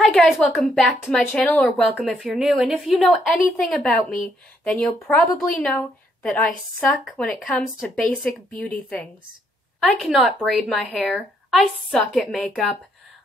Hi guys, welcome back to my channel, or welcome if you're new, and if you know anything about me, then you'll probably know that I suck when it comes to basic beauty things. I cannot braid my hair. I suck at makeup.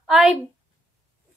I'm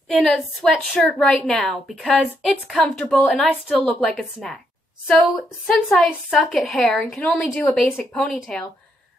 in a sweatshirt right now because it's comfortable and I still look like a snack. So, since I suck at hair and can only do a basic ponytail,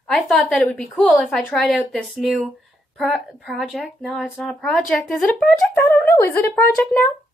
I thought that it would be cool if I tried out this new Pro project? No, it's not a project. Is it a project? I don't know. Is it a project now?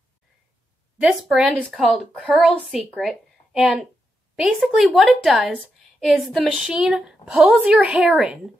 This brand is called Curl Secret, and basically what it does is the machine pulls your hair in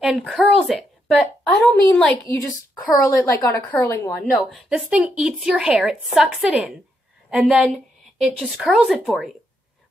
and curls it. But I don't mean like you just curl it like on a curling one. No, this thing eats your hair, it sucks it in, and then it just curls it for you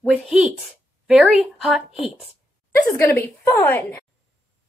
with heat. Very hot heat. This is gonna be fun!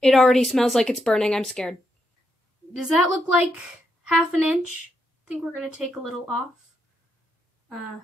It already smells like it's burning. I'm scared. Does that look like half an inch? I think we're going to take a little off. Uh,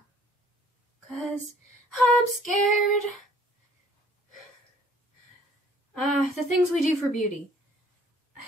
cause I'm scared. Uh, the things we do for beauty.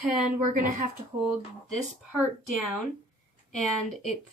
And we're going to have to hold this part down and it,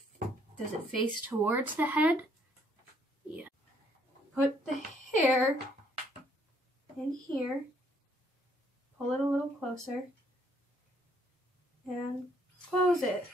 does it face towards the head? Yeah. Put the hair in here pull it a little closer, and close it.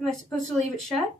Am I supposed to leave it shut?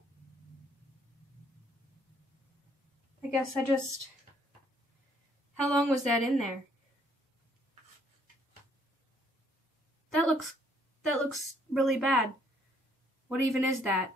I guess I just... How long was that in there? That looks... That looks really bad. What even is that?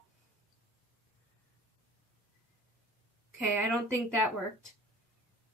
Okay, I don't think that worked.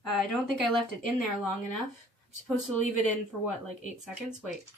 Uh, I don't think I left it in there long enough. I'm supposed to leave it in for what, like eight seconds? Wait.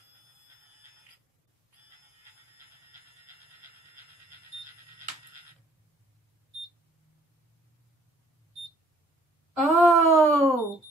Oh!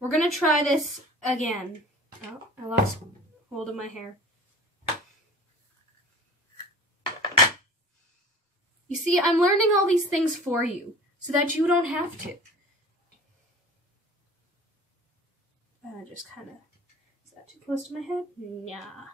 We're gonna try this again. Oh, I lost hold of my hair. You see, I'm learning all these things for you so that you don't have to. Uh, just kind of, is that too close to my head? Nah.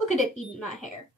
Look at it eating my hair.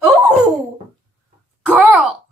Oh! Girl!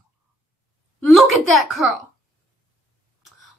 Look at that curl.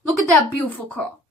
Look at that beautiful curl.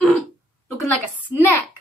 Mm, looking like a snack.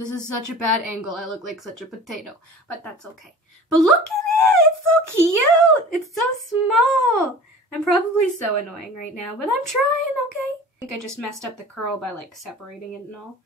This is such a bad angle. I look like such a potato, but that's okay. But look at it! It's so cute! It's so small! I'm probably so annoying right now, but I'm trying, okay? I think I just messed up the curl by like separating it and all.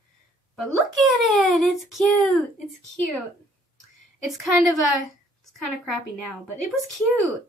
But look at it! It's cute! It's cute. It's kind of a, it's kind of crappy now, but it was cute.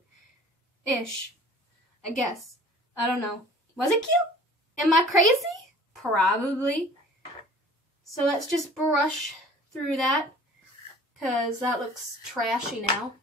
Ish. I guess. I don't know. Was it cute? Am I crazy? Probably. So let's just brush through that because that looks trashy now.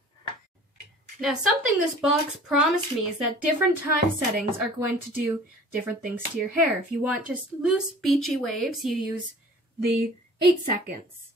Now something this box promised me is that different time settings are going to do different things to your hair. If you want just loose beachy waves, you use the 8 seconds.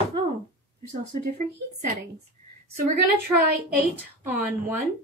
Oh, there's also different heat settings. So we're going to try 8 on 1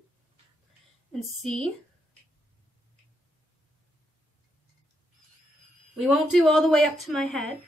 and see. We won't do all the way up to my head.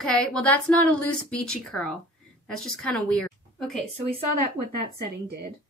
Okay, well that's not a loose beachy curl. That's just kind of weird. Okay, so we saw that what that setting did.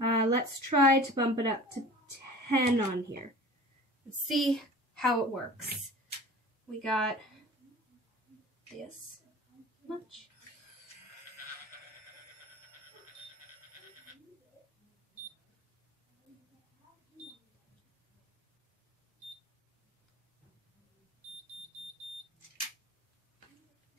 Uh, let's try to bump it up to 10 on here. Let's see how it works. We got this much.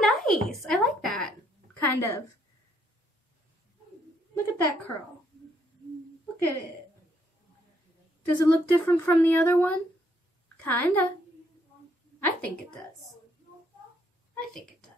Nice. I like that. Kind of. Look at that curl. Look at it. Does it look different from the other one? Kinda. I think it does. I think it does.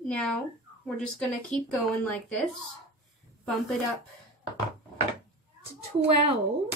Now, we're just going to keep going like this. Bump it up to 12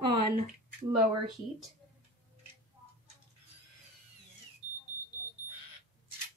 on lower heat.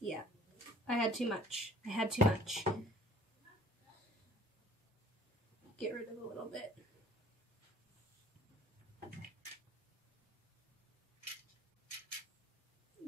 Yeah, I had too much. I had too much. Get rid of a little bit.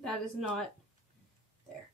That is not there.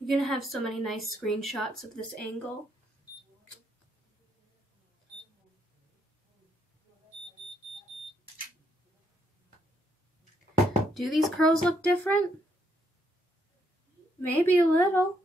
You're gonna have so many nice screenshots of this angle. Do these curls look different? Maybe a little.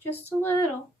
Just a little.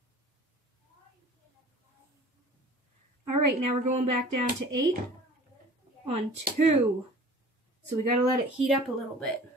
All right, now we're going back down to eight on two. So we gotta let it heat up a little bit.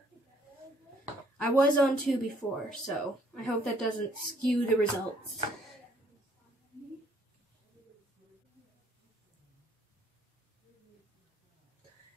I was on two before, so I hope that doesn't skew the results.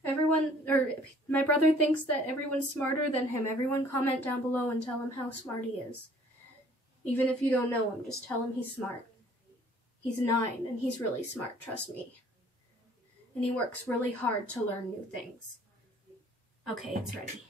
Everyone, or my brother thinks that everyone's smarter than him. Everyone comment down below and tell him how smart he is. Even if you don't know him, just tell him he's smart. He's nine and he's really smart, trust me. And he works really hard to learn new things. Okay, it's ready.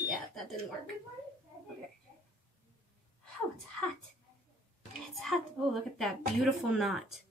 Yeah, that didn't work. Okay. Oh, it's hot. It's hot. Oh, look at that beautiful knot.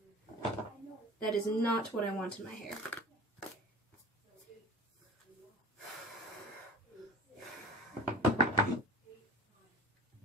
That is not what I want in my hair.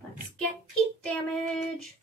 Let's get heat damage.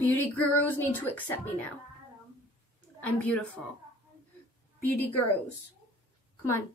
Beauty gurus need to accept me now. I'm beautiful. Beauty gurus. Come on.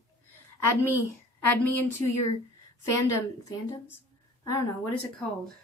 Add me. Add me into your fandom. Fandoms? I don't know. What is it called?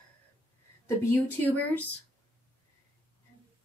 The Beautubers?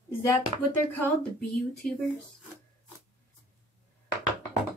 Is that what they're called? The Beautubers? I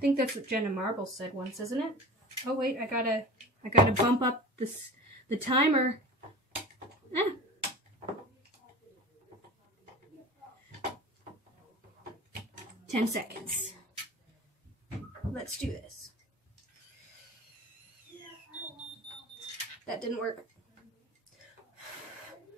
think that's what Jenna Marble said once, isn't it? Oh wait, I gotta I gotta bump up this the timer. Eh. Ten seconds. Let's do this. That didn't work.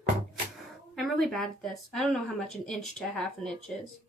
I'm really bad at this. I don't know how much an inch to half an inch is.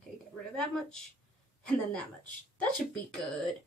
Okay, get rid of that much. And then that much. That should be good.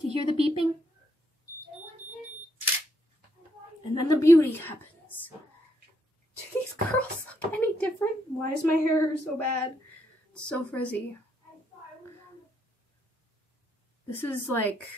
Do you hear the beeping? And then the beauty happens. Do these curls look any different? Why is my hair so bad? It's so frizzy. This is like,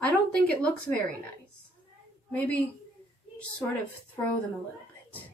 I don't think it looks very nice. Maybe sort of throw them a little bit.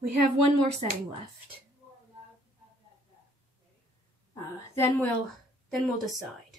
We have one more setting left. Uh, then we'll, then we'll decide.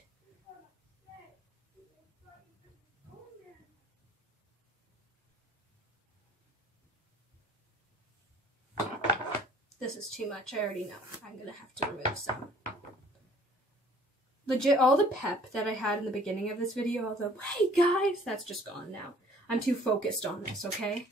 This is too much. I already know. I'm to have to remove some. Legit, all the pep that I had in the beginning of this video, all the, hey guys, that's just gone now. I'm too focused on this, okay?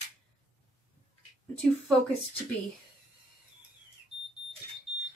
I'm too focused to be...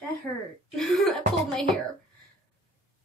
That hurt. I pulled my hair.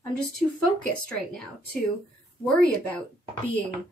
I'm just too focused right now to worry about being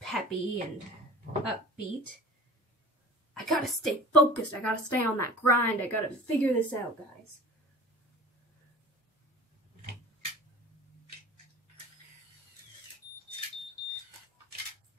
peppy and upbeat. I gotta stay focused. I gotta stay on that grind. I gotta figure this out, guys.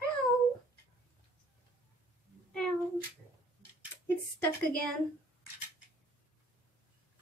Ow. Ow. It's stuck again.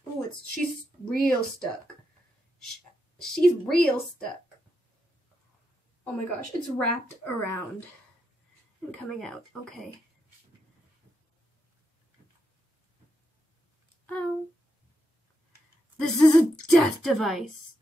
Oh, it's she's real stuck. She's real stuck. Oh my gosh, it's wrapped around and coming out. Okay. Oh. This is a death device.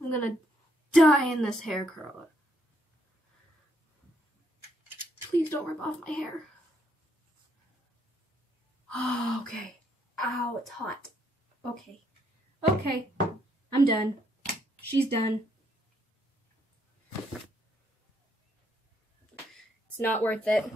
I'm gonna die in this hair curler. Please don't rip off my hair. Oh, okay. Ow, it's hot. Okay. Okay. I'm done. She's done. It's not worth it.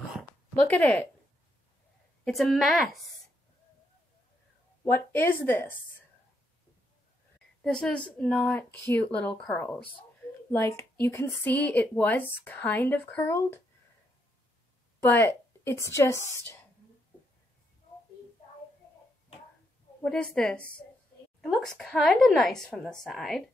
Look at it. It's a mess. What is this? This is not cute little curls. Like, you can see it was kind of curled, but it's just... What is this? It looks kind of nice from the side.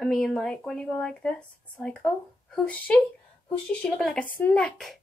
I mean, like, when you go like this, it's like, oh, who's she? Who's she? She looking like a snack.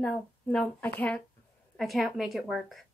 No, no, I can't. I can't make it work.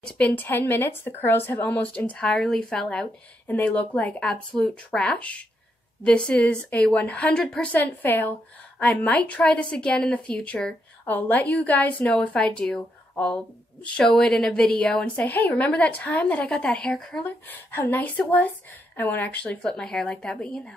It's been 10 minutes. The curls have almost entirely fell out and they look like absolute trash. This is a 100% fail. I might try this again in the future. I'll let you guys know if I do. I'll show it in a video and say, hey, remember that time that I got that hair curler? How nice it was? I won't actually flip my hair like that, but you know.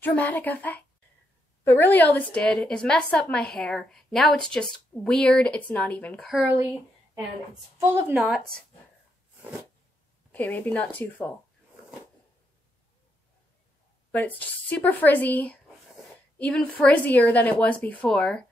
Dramatic effect. But really all this did is mess up my hair. Now it's just weird. It's not even curly. And it's full of knots. Okay, maybe not too full. But it's super frizzy. Even frizzier than it was before.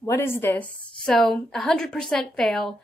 What is this? So, 100% fail.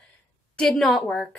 Did not work.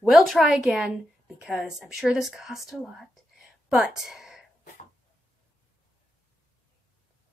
We'll try again because I'm sure this cost a lot. But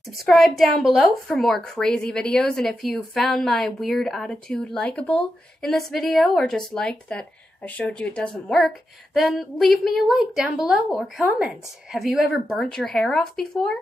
Subscribe down below for more crazy videos, and if you found my weird attitude likable in this video, or just liked that I showed you it doesn't work, then leave me a like down below or comment. Have you ever burnt your hair off before?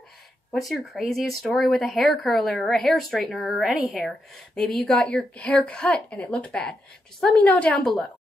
What's your craziest story with a hair curler or a hair straightener or any hair? Maybe you got your hair cut and it looked bad. Just let me know down below.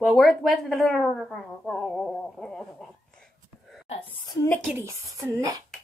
Well, worth with a snickety snack.